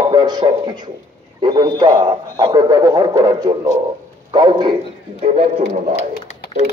আপনার সবকিছু এবং তা আপনার ব্যবহার করার জন্য, কাউকে দেবার জন্য নয়।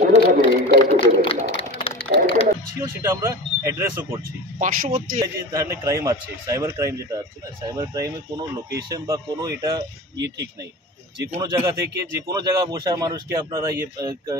কোনোভাবেই কাউকে দেবেন না। সেটা আমরা অ্যাড্রেসও করছি। পার্শ্ববর্তী যে ধরনের ক্রাইম আছে সাইবার ক্রাইম যেটা আছে না সাইবার ক্রাইমে কোনো লোকেশন বা কোনো এটা ইয়ে ঠিক নেই। যে কোনো জায়গা থেকে যে কোনো জায়গা বসার মানুষকে আপনারা ইয়ে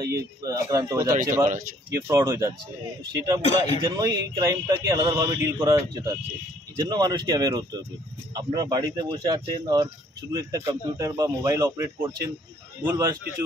ইয়ে আক্রান্ত হয়ে যাচ্ছে বা ইয়ে ফ্রড হয়ে যাচ্ছে। সেটা বলা এই জন্যই এই ক্রাইমটাকে আলাদাভাবে ডিল করা যেতে এই জন্য মানুষকে অ্যাওয়ার হতে হবে। আপনারা বাড়িতে বসে আছেন আর শুধু একটা কম্পিউটার বা মোবাইল অপারেট করছেন ভুলভাস কিছু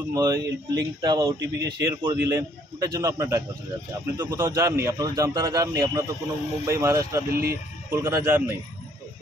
লিঙ্কটা বা ওটিপিকে শেয়ার করে দিলেন ওটার জন্য আপনার টাকা চলে যাচ্ছে। আপনি তো কোথাও যাননি আপনার তো জামতারা যাননি আপনার তো কোনো মুম্বাই মহারাষ্ট্র দিল্লি কলকাতা যাননি।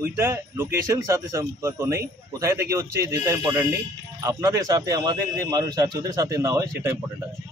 ওইটা লোকেশন সাথে সম্পর্ক নেই। কোথায় থেকে হচ্ছে যেটা ইম্পর্টেন্ট নেই। আপনাদের সাথে, আমাদের যে মানুষ আছে, ওদের সাথে না হয় সেটা ইম্পর্টেন্ট আছে।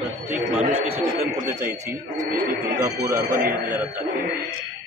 প্রত্যেক মানুষকে সচেতন করতে চাইছি স্পেশালি দুর্গাপুর আরবান এরিয়াতে যারা থাকে।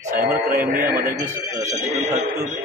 সাইবার ক্রাইম নিয়ে আমাদেরকে সচেতন থাকতে হবে।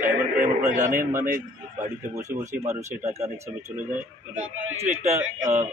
সাইবার ক্রাইম আপনারা জানেন মানে বাড়িতে বসে বসে মানুষের টাকা অনেক সময় চলে যায়। মানে কিছু একটা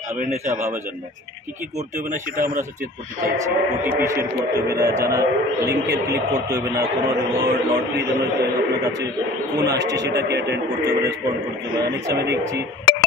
অ্যাওয়ারনেসের অভাবের জন্য। কী কী করতে হবে না সেটা আমরা সচেত করতে চাইছি। ওটিপি শেয়ার করতে হবে না জানা লিঙ্কের ক্লিক করতে হবে না, কোনো রিওয়ার্ড লটারি যেন আপনার কাছে ফোন আসছে, সেটাকে অ্যাটেন্ড করতে হবে রেসপন্ড করতে হবে। অনেক সময় দেখছি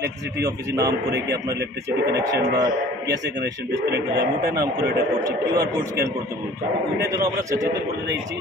ইলেকট্রিসিটি অফিসে নাম করে কি আপনার ইলেকট্রিসিটি কানেকশন বা গ্যাসের কানেকশন ডিসকানেক্ট হয়ে যায় ওটা নাম করে এটা করছে কিউআর কোড স্ক্যান করতে বলছে। ওইটার জন্য আমরা সচেতন করতে চাইছি,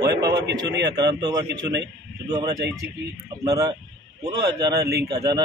ভয় পাওয়ার কিছু নেই, আক্রান্ত হওয়ার কিছু নেই, শুধু আমরা চাইছি কি আপনারা কোনো জানা লিঙ্ক জানা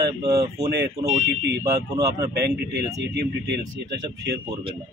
ফোনে কোনো ওটিপি বা কোনো আপনার ব্যাঙ্ক ডিটেলস এটিএম ডিটেলস এটা সব শেয়ার করবেন না।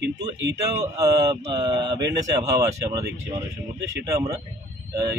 কিন্তু এইটাও অ্যাওয়ারনেসের অভাব আছে আমরা দেখছি মানুষের মধ্যে। সেটা আমরা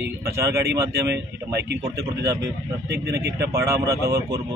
এই প্রচার গাড়ির মাধ্যমে, এটা মাইকিং করতে করতে যাবে। প্রত্যেক দিনে কি একটা পাড়া আমরা কভার করব।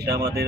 এটা আমাদের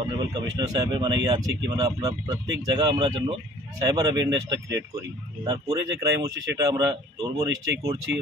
অনারেবল কমিশনার সাহেবের মানে ইয়ে আছে কি মানে আমরা প্রত্যেক জায়গা আমরা জন্য সাইবার অ্যাওয়ারনেসটা ক্রিয়েট করি। তারপরে যে ক্রাইম হচ্ছে সেটা আমরা ধরবো নিশ্চয়ই করছি।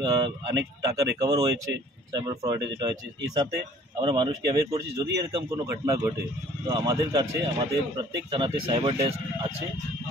অনেক টাকা রিকভার হয়েছে সাইবার ফ্রডে যেটা হয়েছে। এই সাথে আমরা মানুষকে অ্যাওয়ার করছি, যদি এরকম কোনো ঘটনা ঘটে, তো আমাদের কাছে, আমাদের প্রত্যেক থানাতে সাইবার ডেস্ক আছে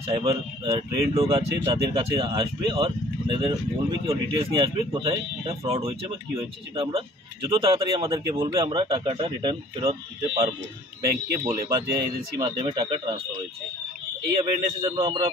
সাইবার ট্রেন্ড লোক আছে, তাদের কাছে আসবে আর ওনাদের বলবে কি ডিটেলস নিয়ে আসবে, কোথায় এটা ফ্রড হয়েছে বা কী হয়েছে সেটা আমরা যত তাড়াতাড়ি আমাদেরকে বলবে, আমরা টাকাটা রিটার্ন ফেরত দিতে পারব ব্যাংককে বলে বা যে এজেন্সির মাধ্যমে টাকা ট্রান্সফার হয়েছে। এই অ্যাওয়ারনেসের জন্য আমরা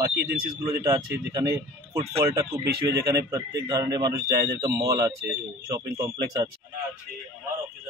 বাকি এজেন্সিসগুলো যেটা আছে, যেখানে ফুটফলটা খুব বেশি হয়, যেখানে প্রত্যেক ধরনের মানুষ যায়, যেরকম মল আছে শপিং কমপ্লেক্স আছে আছে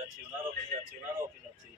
আমার অফিস আছে ওনার অফিস আছে ওনার অফিস আছে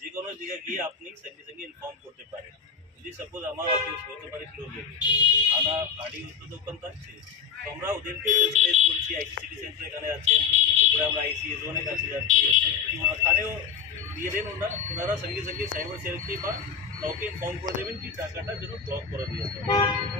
যে কোনো জায়গায় গিয়ে আপনি সঙ্গে সঙ্গে ইনফর্ম করতে পারেন যদি সাপোজ আমার অফিস হতে পারে ক্লোজ থানা গাড়ি তো দোকান থাকছে তো আমরা ওদেরকে সেন্সিটাইজ করছি আইসি সিটি সেন্টার এখানে আছে তারপরে আমরা আইসি জোনের কাছে যাচ্ছি কি ওখানেও দিয়ে দেন ওনারা ওনারা সঙ্গে সঙ্গে সাইবার সেলকে বা কাউকে ইনফর্ম করে দেবেন কি টাকাটা যেন ব্লক করে দিয়েছে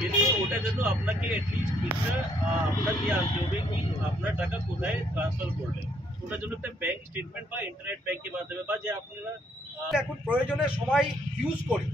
কিন্তু ওটার জন্য আপনাকে অ্যাটলিস্ট আহ, আপনার দিয়ে আনতে হবে কি আপনার টাকা কোথায় ট্রান্সফার করলেন। ওটার জন্য একটা ব্যাংক স্টেটমেন্ট বা ইন্টারনেট ব্যাংকের মাধ্যমে বা যে আপনারা এখন প্রয়োজনে সবাই ইউজ করি।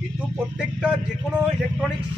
কিন্তু প্রত্যেকটা যে কোনো ইলেকট্রনিক্স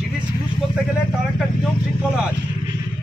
জিনিস ইউজ করতে গেলে তার একটা নিয়ম শৃঙ্খলা আছে।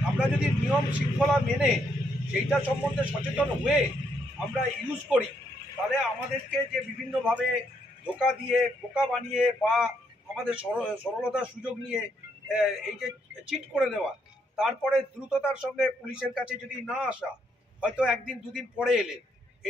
আমরা যদি নিয়ম শৃঙ্খলা মেনে সেইটা সম্বন্ধে সচেতন হয়ে আমরা ইউজ করি তাহলে আমাদেরকে যে বিভিন্নভাবে ধোকা দিয়ে, বোকা বানিয়ে বা আমাদের সরলতার সুযোগ নিয়ে এই যে চিট করে নেওয়া। তারপরে দ্রুততার সঙ্গে পুলিশের কাছে যদি না আসা, হয়তো একদিন দুদিন পরে এলে।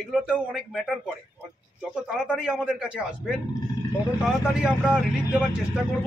এগুলোতেও অনেক ম্যাটার করে। যত তাড়াতাড়ি আমাদের কাছে আসবেন, তত তাড়াতাড়ি আমরা রিলিফ দেওয়ার চেষ্টা করব।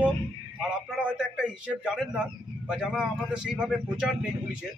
আর আপনারা হয়তো একটা হিসেব জানেন না, বা জানা আমাদের সেইভাবে প্রচার নেই পুলিশের,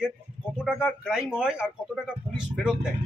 যে কত টাকা ক্রাইম হয় আর কত টাকা পুলিশ ফেরত দেয়।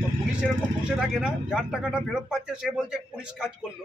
তো পুলিশ এরকম বসে থাকে না, যার টাকাটা ফেরত পাচ্ছে, সে বলছে পুলিশ কাজ করল,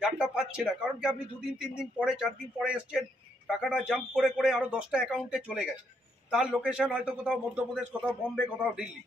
যারটা পাচ্ছে না। কারণ কি, আপনি দুদিন তিন দিন পরে চার দিন পরে এসছেন, টাকাটা জাম্প করে করে আরও দশটা অ্যাকাউন্টে চলে গেছে। তার লোকেশন হয়তো কোথাও মধ্যপ্রদেশ, কোথাও বম্বে, কোথাও দিল্লি।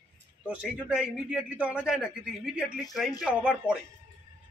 তো সেই জন্য ইমিডিয়েটলি তো আনা যায় না, কিন্তু ইমিডিয়েটলি ক্রাইমটা হবার পরে,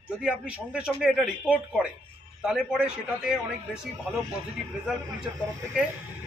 যদি আপনি সঙ্গে সঙ্গে এটা রিপোর্ট করেন, তাহলে পরে সেটাতে অনেক বেশি ভালো পজিটিভ রেজাল্ট পুলিশের তরফ থেকে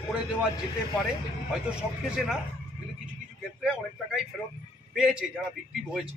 করে দেওয়া যেতে পারে। হয়তো সব কেসে না, কিন্তু কিছু কিছু ক্ষেত্রে অনেক টাকাই ফেরত পেয়েছে, যারা ভিক্টিম হয়েছে।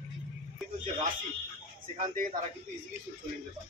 কিন্তু যে রাশি, সেখান থেকে তারা কিন্তু ইজিলি চলে নিতে পারে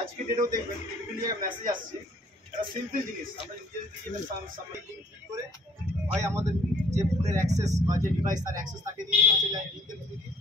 আজকে ডেটেও দেখবেন, বিভিন্ন জায়গায় মেসেজ আসছে, একটা সিম্পল জিনিস, আমরা নিজেদের সামনে ক্লিক করে হয় আমাদের যে ফোনের অ্যাক্সেস বা যে ডিভাইস তার অ্যাক্সেস তাকে দিয়ে দিলাম, সেই লিঙ্কে ঢুকে দিই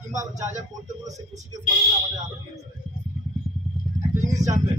কিংবা যা যা করতে বলো সেই প্রসিডিও ফলো করে আমাদের আরও একটা জিনিস জানবেন